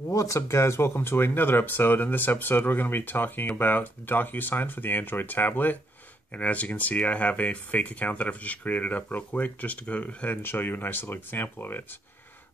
What's up guys, welcome to another episode. In this episode we're going to be talking about DocuSign for the Android tablet. And as you can see I have a fake account that I've just created up real quick just to go ahead and show you a nice little example of it.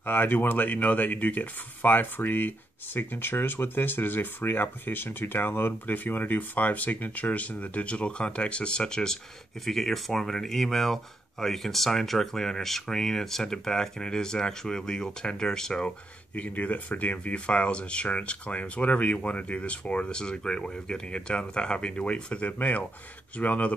Uh, I do want to let you know that you do get five free signatures with this. It is a free application to download, but if you want to do five signatures in the digital context, such as if you get your form in an email, uh, you can sign directly on your screen and send it back, and it is actually a legal tender, so you can do that for DMV files, insurance claims, whatever you want to do this for. This is a great way of getting it done without having to wait for the mail, because we all know the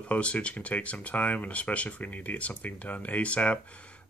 postage can take some time, and especially if we need to get something done ASAP,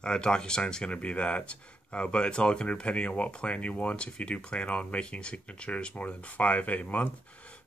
uh, DocuSign is going to be that. Uh, but it's all going to depending on what plan you want. If you do plan on making signatures more than five a month,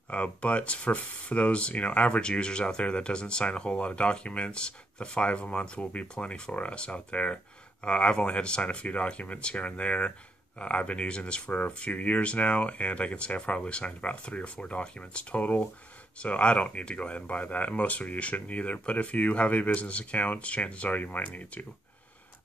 uh, but for for those you know average users out there that doesn't sign a whole lot of documents, the five a month will be plenty for us out there. Uh, I've only had to sign a few documents here and there. Uh, I've been using this for a few years now, and I can say I've probably signed about three or four documents total. So I don't need to go ahead and buy that. And Most of you shouldn't either. But if you have a business account, chances are you might need to.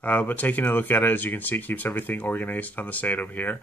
Uh, but taking a look at it, as you can see, it keeps everything organized on the side over here.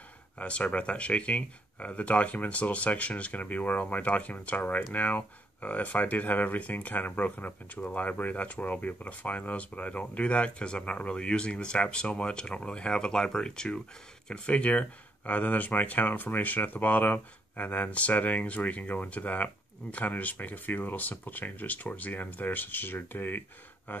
Uh, sorry about that shaking. Uh, the documents little section is going to be where all my documents are right now. Uh, if I did have everything kind of broken up into a library, that's where I'll be able to find those, but I don't do that because I'm not really using this app so much. I don't really have a library to configure. Uh, then there's my account information at the bottom, and then settings where you can go into that and kind of just make a few little simple changes towards the end there, such as your date, uh,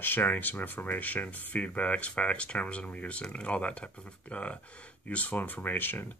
sharing some information, feedbacks, facts, terms and use, and all that type of uh, useful information.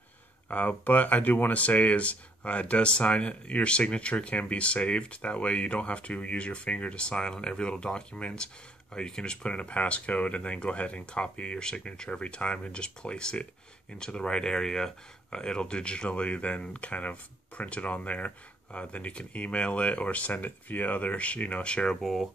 Uh, but I do want to say is uh, DocuSign your signature can be saved. That way you don't have to use your finger to sign on every little document. Uh, you can just put in a passcode and then go ahead and copy your signature every time and just place it into the right area. Uh, it'll digitally then kind of print it on there. Uh, then you can email it or send it via other you know shareable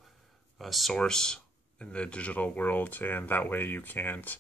uh, source in the digital world, and that way you can't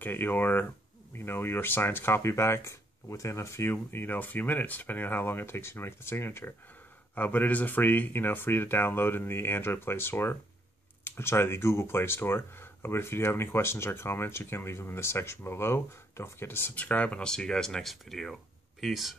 get your you know your signed copy back within a few you know a few minutes, depending on how long it takes you to make the signature. Uh, but it is a free you know free to download in the Android Play Store. Sorry, the Google Play Store. Uh, but if you have any questions or comments, you can leave them in the section below. Don't forget to subscribe, and I'll see you guys next video. Peace.